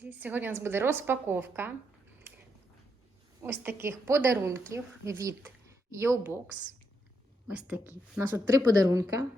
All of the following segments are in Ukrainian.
друзі! Сьогодні у нас буде розпаковка ось таких подарунків від YoBox. Ось такі. У нас тут три подарунка.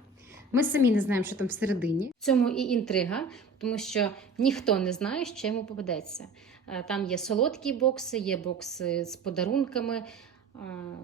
Ми самі не знаємо, що там всередині. В цьому і інтрига, тому що ніхто не знає, що йому попадеться. Е, Там є солодкі бокси, є бокси з подарунками. е,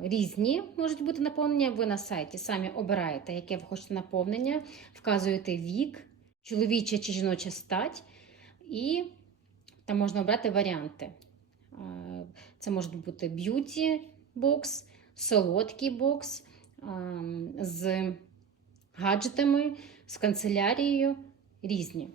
Різні можуть бути наповнення. Ви на сайті самі обираєте, яке ви хочете наповнення, вказуєте вік, чоловіча чи жіноча стать. І там можна обрати варіанти. Е, Це може бути б'юті бокс, солодкий бокс ем, з гаджетами, з канцелярією різні.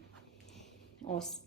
Ось.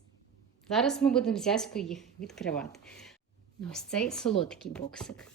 Зараз ми будемо з їх відкривати. Ось цей солодкий боксик.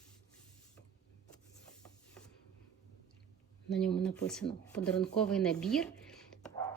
На ньому написано подарунковий набір,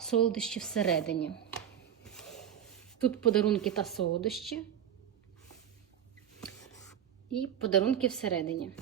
солодощі всередині. Тут подарунки та солодощі. І подарунки всередині.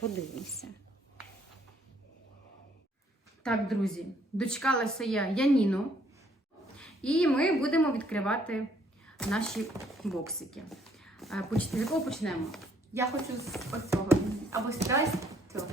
Подивимося. Так, друзі, дочекалася я Яніну. І ми будемо відкривати наші боксики. Е, З якого почнемо? Я хочу з оцього. Або сюди з цього.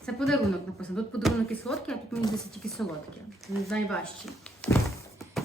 Це подарунок написано. Тут подарунок і солодкий, а тут мені здається тільки солодкі. Найважчі.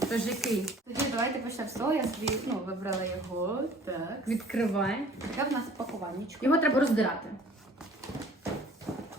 Тож який? Тоді давайте почнемо з того. Я собі ну, вибрала його. Так. Відкривай. Таке в нас пакуваннячко. Його треба роздирати.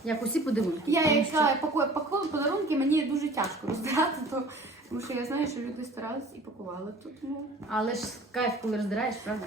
Як усі подарунки. Я Тому якщо я пакую, пакую подарунки, мені дуже тяжко роздирати, то, тому що я знаю, що люди старались і пакували тут. Ну. Але ж кайф, коли роздираєш, правда?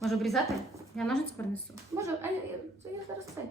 Може обрізати? Я ножиць принесу. Може, а я, я, це я зараз це.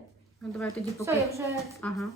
Ну давай тоді Все, поки. я вже. Ага.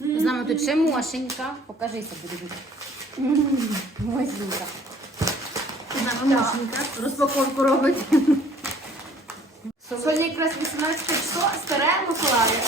З нами тут ще Мошенька. Покажися, буде. Мосенька. Мошенька. Розпаковку робить. Сьогодні якраз 18 число, старе Миколая.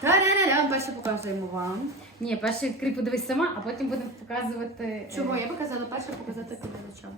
Та-ля-ля-ля, перше показуємо вам. Ні, перше відкрий, подивись сама, а потім будемо показувати. е, Чого? Я показала перше показати глядачам.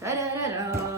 Та-ля-ля-ля.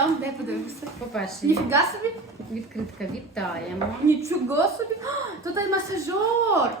Там? Де подивимося? По-перше, Ніфіга собі? відкритка вітаємо. Нічого собі! А, Тут є масажер!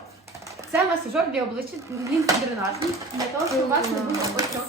Це масажер для обличчя, він дренажний, для того, щоб у вас не було очок.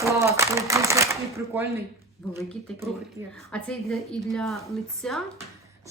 Клас, тут такий прикольний. Великий такий. Рухи. А це і для, і для лиця.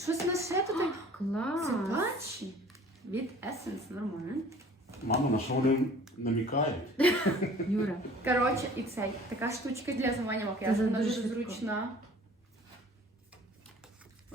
Щось на ще тут. Клас. Це патчі. Від Essence, нормально. Мама, на що вони намікають? Юра. Коротше, і цей. Така штучка для змивання макіяжу. Це Вона дуже дуже швидко. зручна.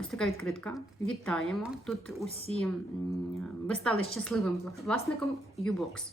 Ось така відкритка. Вітаємо. Тут усі м, ви стали щасливим власником U-Box.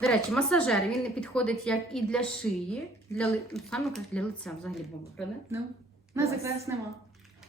До речі, масажер він підходить як і для шиї, для ли... ну, саме кажуть, для лиця взагалі бомба, правда? Ну. Нас Клас. якраз нема.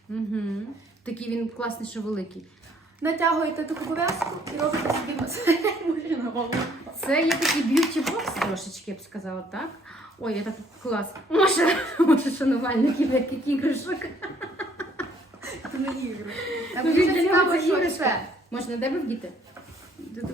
Угу. Такий він класний, що великий. Натягуєте таку пов'язку і робите собі масаж на голову. Це є такий б'юті бокс трошечки, я б сказала, так? Ой, я так клас. Може, може шанувальників, яких іграшок. Це не ігри. Та Ну, мені для вже нього цікаво, це що іграшка. це. Можна де ви вдіти?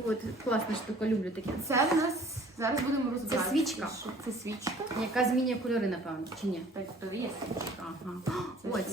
От класна штука, люблю таке. Це в нас зараз будемо розбиратися. свічка? Це свічка. Яка змінює кольори, напевно, чи ні? Так, то є свічка. Ага. Це Ой, що?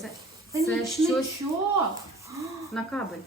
це, Це, щось на кабель.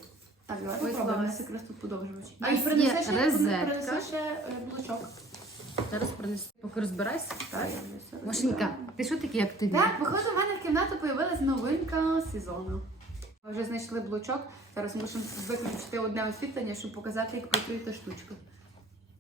Так, давай попробуємо. У нас якраз тут подовжувач. А і принесеш ще е, блочок. Зараз принесу. Поки розбирайся. Так, Машенька, ти що таке, як тобі? Так, виходить, у мене в кімнату появилась новинка сезону. Ми вже знайшли блочок. Зараз мусимо виключити одне освітлення, щоб показати, як працює та штучка.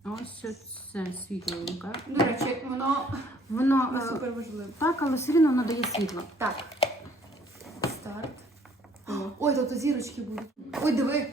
Ось це світленька. До речі, воно Воно е, супер важливе. так, але все рівно воно дає світло. Так. Ой, тут зірочки будуть. Ой, диви.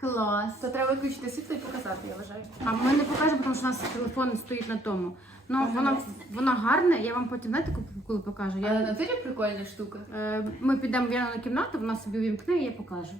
Клас. Це треба виключити світло і показати, я вважаю. А ми не покажемо, тому що у нас телефон стоїть на тому. Ну, воно, воно гарне, я вам потім, знаєте, коли- покажу. Але Я, на тилі прикольна штука. е, ми підемо в Яну кімнату, вона собі увімкне і я покажу.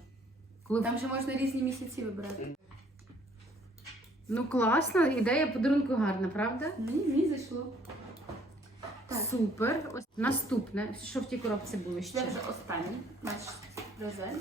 Коли... Там ще можна різні місяці вибирати. Ну, класна, ідея подарунку гарна, правда? Мені, мені зайшло. Так. Супер. Ось наступне, що в тій коробці було ще. Це вже останній наш розель.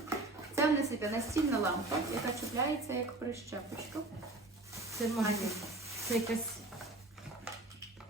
Це в нас яка настільна лампа, яка чіпляється як прищепочка. Це може. Це якась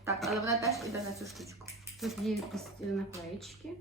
Так, але вона теж іде на цю штучку. тут є якісь е, наклеїчки.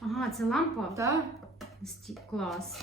Ага, це лампа. Так. Сті- Клас.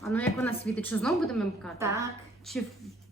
А ну як вона світить? Що знову будемо мкати? Так, Чи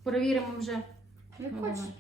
перевіримо вже? як Ну, хочеш. давай.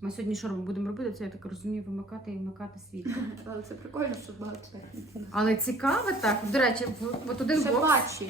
Ми сьогодні що будемо робити? Це я так розумію, вимикати і вмикати світло. Але це прикольно, що багато. Але цікаво так. До речі, в- от один бокс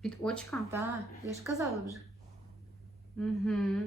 під очка. Так, я ж казала вже. Угу.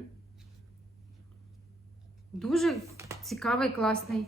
Дуже цікавий, класний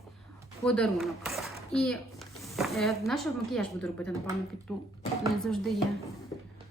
подарунок. І е, наш макіяж буду робити, напевно, під ту. Не завжди є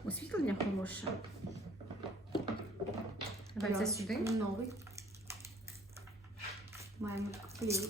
освітлення хороше. Давай це сюди. Новий. Маємо ключ.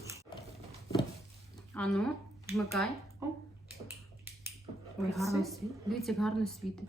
А ну, вмикай. О. Ой, гарно світить. Дивіться, як гарно світить.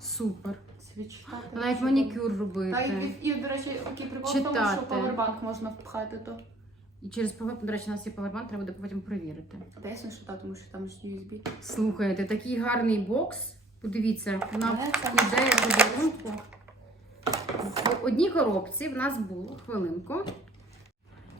Супер. Свічка. Навіть манікюр робити. Так, і, і, до речі, такий прикол в тому, Читати. що павербанк можна впхати то. І через павербанк, до речі, у нас є павербанк, треба буде потім перевірити. Та ясно, що так, тому що там ж USB. Слухайте, такий гарний бокс. Подивіться, на Але це ідея подарунку. В одній коробці в нас було хвилинку.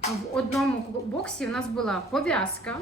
В одному боксі в нас була пов'язка,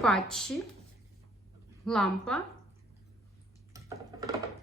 патчі, лампа,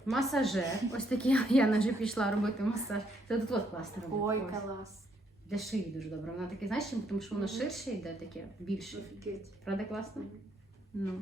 масажер. Ось такі я вже пішла робити масаж. Це тут от класно робити. Ой, Ось. клас. Для шиї дуже добре. Вона таке, знаєш, чим? тому що воно ширше йде таке, більше. Правда класно? Ну.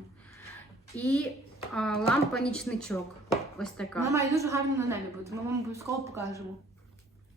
І а, лампа нічничок. Ось така. Вона має дуже гарно на небі бути. Ми вам обов'язково покажемо.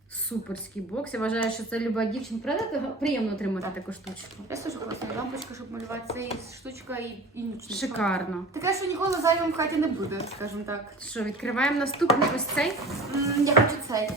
Суперський бокс. Я вважаю, що це люба дівчинка. Приємно отримати таку штучку. Я дуже класна лампочка, щоб малювати. Це і штучка, і, і нічник. Шикарно. Таке, що ніколи зайвим в хаті не буде, скажімо так. Що, відкриваємо наступний ось цей. М, Я хочу цей.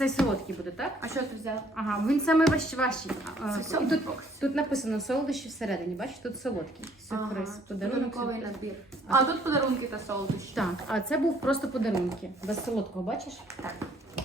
Цей солодкий буде, так? А що ти взяв? Ага, він саме важчий. важчий. А, Це і тут, тут написано солодощі всередині. Бачиш, тут солодкий. Сюрприз. Ага, Подарунок. Подарунковий сюрприз. набір. А тут подарунки та солодощі. Так, а це був просто подарунки. Без солодкого, бачиш? Так.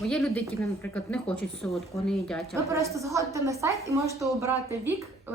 Бо є люди, які, наприклад, не хочуть солодкого, не їдять. Ви просто заходите на сайт і можете обрати вік е,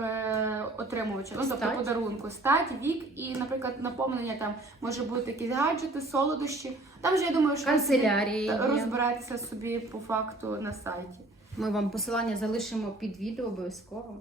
отримувача, ну тобто подарунку, стать, вік і, наприклад, наповнення там може бути якісь гаджети, солодощі. Там же я думаю, що Канцелярії. розбираєтеся собі по факту на сайті. Ми вам посилання залишимо під відео обов'язково.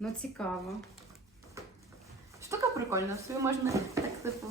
Ну, цікаво. Штука прикольна, собі можна так типу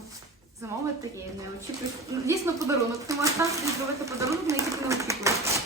замовити таке, не очікуєш. Дійсно подарунок. Ти можеш собі зробити подарунок, на який ти не очікуєш.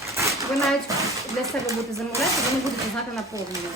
Ви навіть для себе будете замовляти, ви не будете знати наповнення.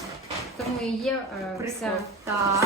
Тому і є е, вся Так.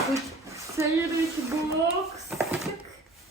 речі бокс.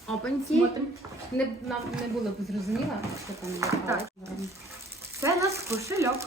опенькі. Смотрим. Не, нам не було б зрозуміло, що там є. Так. Це у нас кошельок.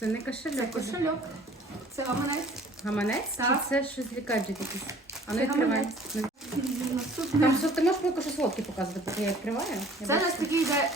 Це не Це кошельок. кошельок. Це гаманець. Гаманець? Так. Чи це щось для гаджет якийсь? А ну Це відкривай. гаманець. Ну, Наступне. Там що ти можеш поки що солодкі показувати, поки я відкриваю? Я Це у бачу, нас такий йде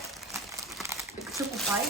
якщо купай.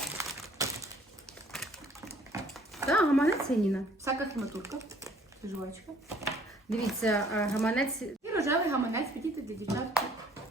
Так, гаманець це Ніна. Всяка хіматурка. Жувачка. Дивіться, е, гаманець І рожевий гаманець підійти для дівчатки.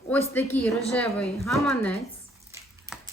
Ось такий рожевий гаманець.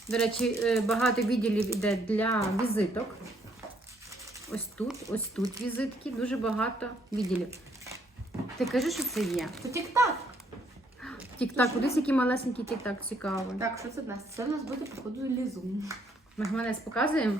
До речі, е, багато відділів йде для візиток. Ось тут, ось тут візитки, дуже багато відділів. Ти кажи, що це є. То тік-так. Тік-так, кудись який малесенький тік-так цікавий. Так, що це в нас? Це в нас буде, походу, лізун. Ми гаманець показуємо.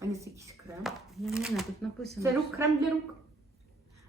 А це якийсь крем. Ні, ні, ні, тут написано. Це рук, крем для рук.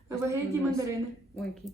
У вигляді мандарини. Ой, який.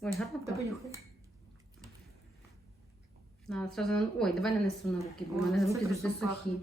Ой, гарно Та пахне. понюхай. На, зразу на- Ой, давай нанесу на руки, бо в мене руки пахне. сухі.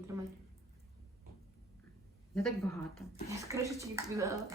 Не так багато. Я з кришечки їх віддала.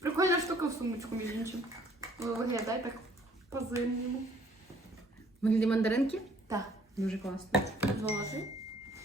Прикольна штука в сумочку, між іншим. Виглядає так по-зимньому. Вигляді мандаринки? Так, Дуже класно. золотий.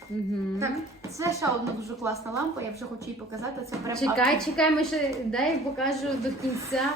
Угу. Так, це ще одна дуже класна лампа, я вже хочу її показати. Це прям Чекай, чекай, ми ще дай покажу до кінця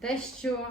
те, що.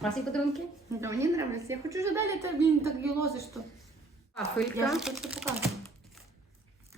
Класні подарунки? Та мені нравиться. Я хочу вже далі, ти мені так лозиш, що я Вафелька. ж хочу показувати.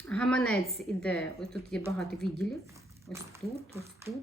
Гаманець іде. Ось тут є багато відділів. Ось тут, ось тут.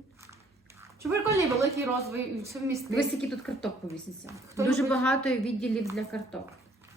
Чи прикольний великий розовий, все вмістить. Дивись, який тут карток повіситься. Хто Дуже любить? багато відділів для карток.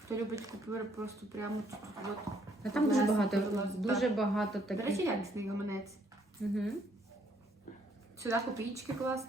Хто любить купюри просто прямо тут. От. А там дуже багато, вилазить, дуже багато До речі, таких. якісний гаманець. Угу. Сюди копійки класти.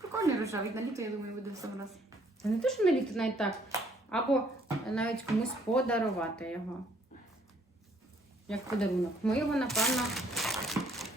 Прикольний рожевий, на літо, я думаю, буде все в раз. Це не те, що на літо навіть так. Або навіть комусь подарувати його. Як подарунок. Ми його, напевно,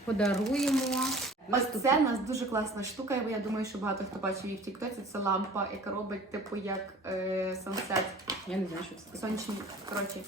подаруємо. Оце у нас дуже класна штука, бо я думаю, що багато хто бачив її в Тіктоці. Це лампа, яка робить типу як е, сансет. Я не знаю, що це. Сонячні, коротше,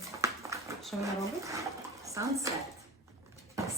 Що вона робить? сансет.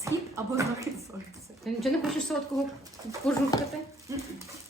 Схід або захід сонця. Ти нічого не хочеш солодкого пожуркати?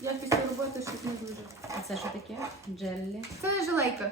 Я після роботи щось не дуже. А це що таке? Джеллі. Це жилейка.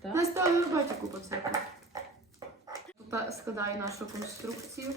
Так. На столі роботі купа всяку. Тут складаю нашу конструкцію.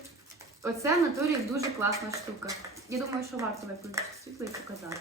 Оце в натурі дуже класна штука. Я думаю, що варто виключити світло і показати.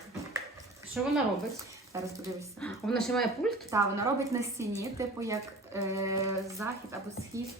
Що вона робить? Зараз подивишся. Вона ще має пульт? Так, вона робить на стіні, типу як е, захід або схід.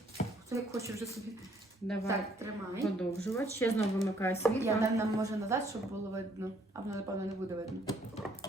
Хто як хоче вже собі. Давай. Так, тримай. Продовжувач. Я знову вимикаю світло. Я нам може назад, щоб було видно, а воно напевно не буде видно.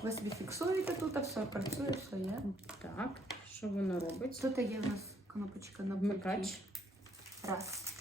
Ви собі фіксуєте тут, а все працює, все є. Так. Що вона робить? Тут є в нас кнопочка на Вмикач. Раз.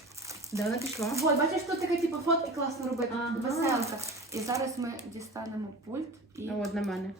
Де вона пішла? Вот, бачиш, тут така типу фотки класно робити. Ага. Веселка. І зараз ми дістанемо пульт і А от на мене.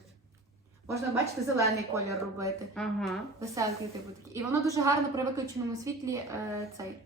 можна бачити зелений колір робити. Ага. Веселки, типу такі. І воно дуже гарно при виключеному світлі е, цей.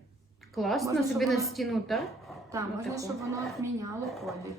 Класно, Можна, собі щоб на вона- стіну, так? Ну, можна, таку. щоб воно міняло колір.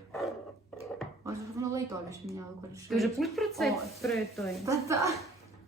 Можна, щоб воно лайтовіше міняло колір. Ти вже пульт про це Ой. при той. Та-та.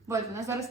Вот, вона зараз.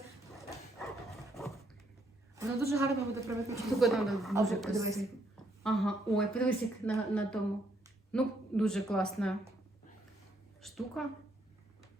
Воно дуже гарно буде при. Тільки треба дуже подивись. красиво. Ага, ой, подивись як на, на тому. Ну, дуже класна штука.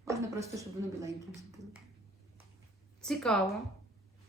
Можна просто, щоб воно біленьким світило. Цікаво.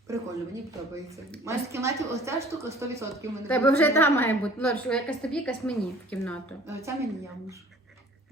Прикольно, мені подобається. Майже в кімнаті ось ця штука 100% в мене. Тебе вже там має бути. Ну, якась тобі, якась мені в кімнату. Е, Ця мені явно ж.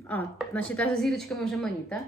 А, значить, та з зірочками вже мені, так?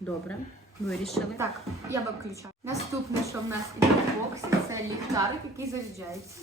Добре, вирішили. Так, я виключаю. Наступне, що в нас іде в боксі, це ліхтарик, який заряджається.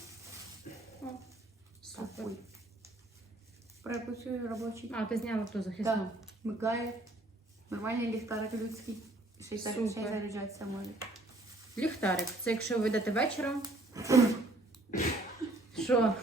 Супер. Ой. Робочий. А, ти зняла ту Так, захисну. мигає. Нормальний ліхтарик людський. Ще й так ще й Супер. заряджатися може. Ліхтарик. Це якщо ви йдете вечором. Що?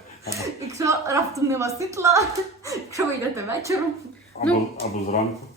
Якщо раптом нема світла, якщо ви йдете вечором. Або, Ну. або зранку.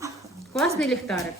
Класний ліхтарик.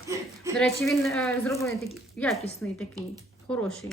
До речі, він е, зроблений такий якісний такий, хороший.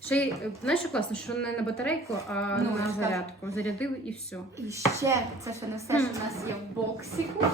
Ще й, е, знаєш, що класно, що не на батарейку, а Ну, на так. зарядку. Зарядив і все. І ще це ще не все, що в нас є в боксику.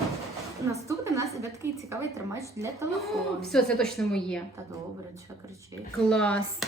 Наступний у нас іде такий цікавий тримач для телефону. Все, це точно моє. Та добре, що кричить. Клас.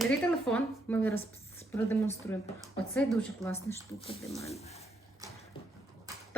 Бери телефон, ми зараз продемонструємо. Оце дуже класна штука для мене.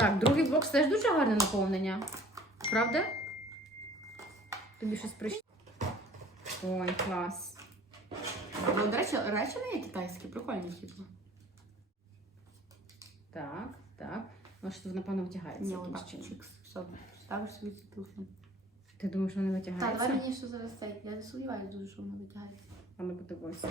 Так, другий бокс теж дуже гарне наповнення. Правда? Тобі щось прийшло? Ой, клас. Ну, до речі, речі не є китайські, прикольні типу. Так, так. Ну, що тут, напевно втягається. Ні, якимось чином. чикс, ставиш собі цей телефон. Ти думаєш, воно Так, давай витягається? мені ще зараз цей. Я не сумніваюся дуже, що воно витягається. А ми подивимося.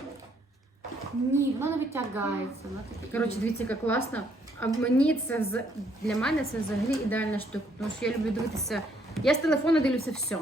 Ні, воно не витягається. Воно таке. Коротше, дивіться, яка класна. А мені це вз- для мене це взагалі ідеальна штука, тому що я люблю дивитися. Я з телефону дивлюся все.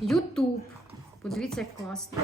Ютуб. Подивіться, як класно.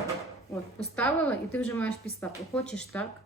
От, поставила, і ти вже маєш підставку. Хочеш так,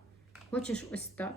хочеш ось так.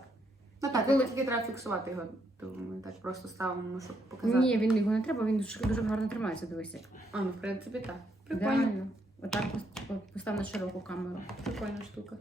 Ну так, Коли- тільки треба фіксувати його. То ми так просто ставимо, щоб показати. Ні, він його не треба, він дуже, дуже гарно тримається. Дивися. А, ну в принципі так. Прикольно. Реально. Отак пос- постав на широку камеру. Прикольна штука.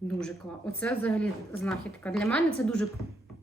Дуже класно. Оце взагалі знахідка. Для мене це дуже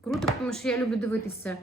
круто, тому що я люблю дивитися.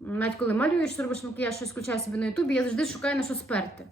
Навіть коли малюєш, робиш макіяж, щось включаю собі на Ютубі, я завжди шукаю на що сперти.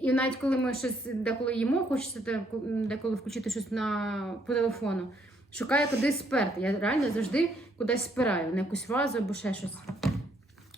І навіть коли ми щось деколи їмо, хочеться деколи включити щось на по телефону. Шукаю куди сперти. Я реально завжди кудись спираю, на якусь вазу або ще щось.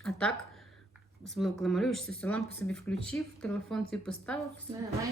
А так, особливо коли малюєшся, все, лампу собі включив, телефон свій поставив.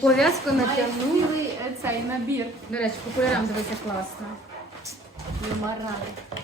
Пов'язку натягнув. е, цей набір. До речі, по кольорам дивися класно.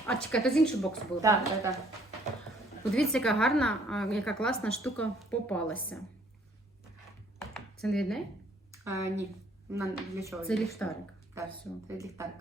А чекай, то з іншого боксу було. Так, так, так. Подивіться, яка гарна, а, яка класна штука попалася. Це не від неї? А, ні. На, для чого? Це ліхтарик. Так, Все. це ліхтарик.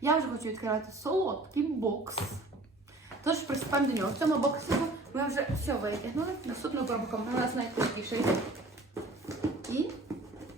Я вже хочу відкривати солодкий бокс. Тож приступаємо до нього. В цьому боксі ми вже все витягнули. Наступну коробку у нас найкрутіший. І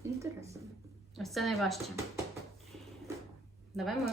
інтересно. Ось це найважче. Давай ми.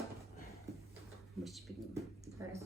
Вище піднімемо. Зараз.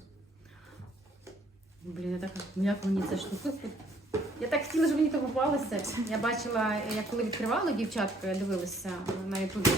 Блін, я так як мені ця штука. Я так хотіла, щоб мені то попалося. Я бачила, як коли відкривали дівчатка, я дивилася на ютубі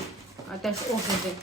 теж огляди.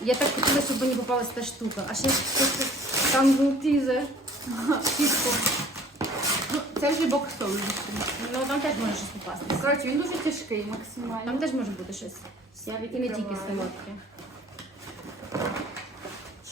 Я так хотіла, щоб мені попалася та штука. А ще щось Тангл тізер. Чітко. Ну, це вже бокс солодощі. Ну там теж може щось попасти. Коротше, він дуже тяжкий максимально. Там теж може бути щось. Я І не тільки відкриваю. солодке.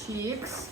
Чікс.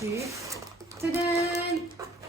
Чікс. Тидень.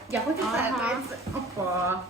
Я хочу Ага. це. Опа.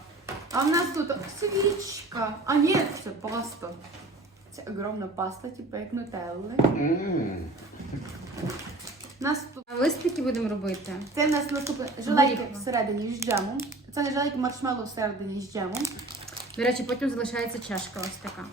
А в нас тут свічка. А ні, це паста. Це огромна паста, типу як нутелли. М. У нас листики будемо робити. це в нас наступне желейки Горіхове. всередині з джемом. Це не желейки маршмеллоу всередині з джемом. До речі, потім залишається чашка ось така.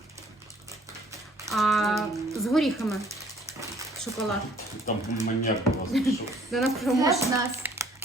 А з горіхами шоколад. Там маньяк у вас пішов. Це промош. в нас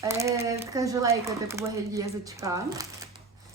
е, така желейка типу вигляді язичка.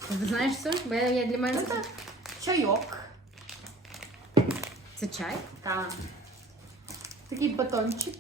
Ти знаєш це? Бо я, я для мене це, Чайок. це чай. Так. Такий батончик.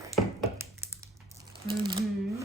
Угу.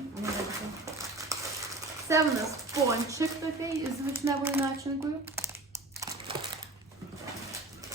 Це в нас пончик такий з вишневою начинкою.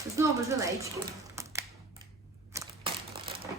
Знову желейки.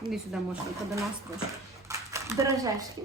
Іди сюди можна, то до нас трошки. Дрожжешки.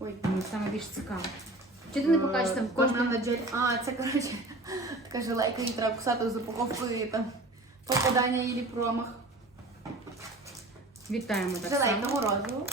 Ой. Мені саме більш цікаво. Чи ти не покажеш там Кожна на джель. А, це коротше така желейка, її треба кусати з упаковкою і там попадання і промах. Вітаємо так само. морозиво.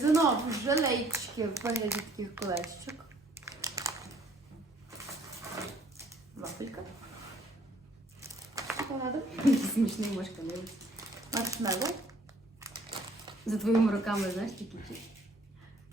Знову желейчики в вигляді таких колечок. Вафелька. Шоколаду. Який смішний мошка дивиться. Маршмеллоу. За твоїми руками, знаєш, тільки ті.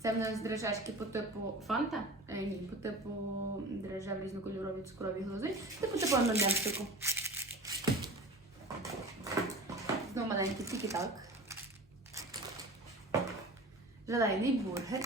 Це в нас дрожжечки по типу Фанта? Е, ні, по типу дрожжев різнокольорові цукрові глази. Типу типу на маленький, тільки так. Желейний бургер.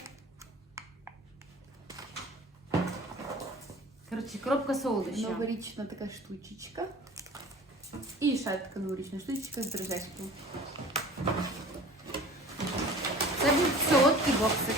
Коротше, коробка солодоща. Новорічна така штучечка. І ще така новорічна штучечка з дрожжечком. Це був солодкий боксик.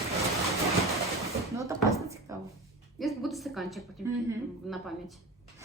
Ну, та паста цікава. І буде стаканчик потім Мгм. на пам'ять.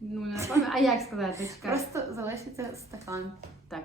Ну, не напевно. А як сказати? Чекай. Просто залишиться стакан. Так.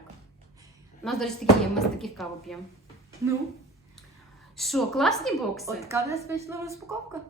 У нас, до речі, такі є, ми з таких каву п'ємо. Ну, Що, класні бокси? от така в нас вийшла розпаковка.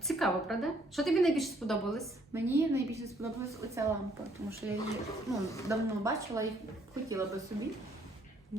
Цікаво, правда? Що тобі найбільше сподобалось? Мені найбільше сподобалась оця лампа, тому що я її ну, давно бачила і хотіла би собі.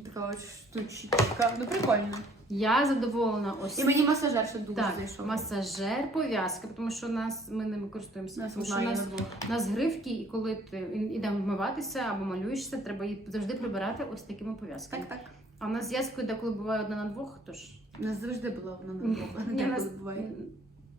Така ось штучка. Ну прикольно. Я задоволена ось. І мені масажер ще дуже Так, зайшов. масажер, пов'язка, тому що нас ми ними користуємося. Нас тому що одна і нас, на двох. нас гривки, і коли ти йдемо вмиватися або малюєшся, треба її завжди прибирати ось такими пов'язками. Так, так. А в нас зв'язкою деколи буває одна на двох, тож У нас завжди була вона на двох. Ні, у нас деколи буває.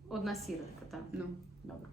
одна сіра така, так. Ну. Добре.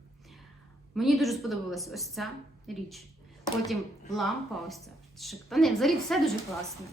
Мені дуже сподобалась ось ця річ. Потім лампа, ось ця. Шик. Та не, взагалі все дуже класно.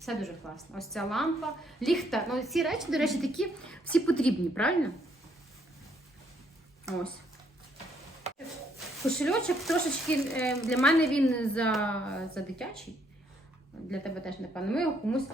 Все дуже класно. Ось ця лампа, ліхта. Ну, ці речі, до речі, такі всі потрібні, правильно? Ось. Кошельочок трошечки е, для мене він за, за дитячий. Для тебе теж, напевно. Ми його комусь.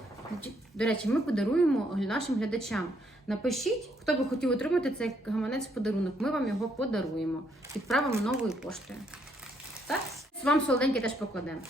До речі, ми подаруємо нашим глядачам. Напишіть, хто би хотів отримати цей гаманець подарунок. Ми вам його подаруємо. Відправимо новою поштою. Так? Вам солоденький теж покладемо.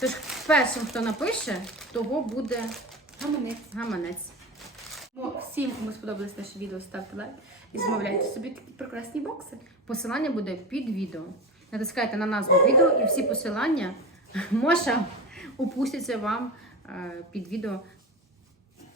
Тож, першим, хто напише, того буде Гаманець. гаманець. Всім, кому сподобалось наше відео, ставте лайк і замовляйте собі такі прекрасні бокси. Посилання буде під відео. Натискайте на назву відео і всі посилання Моша опустяться вам е, під відео,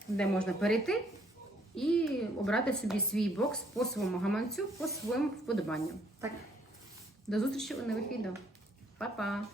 де можна перейти і обрати собі свій бокс по своєму гаманцю, по своєму вподобанню. Так. До зустрічі у нових відео. Па-па!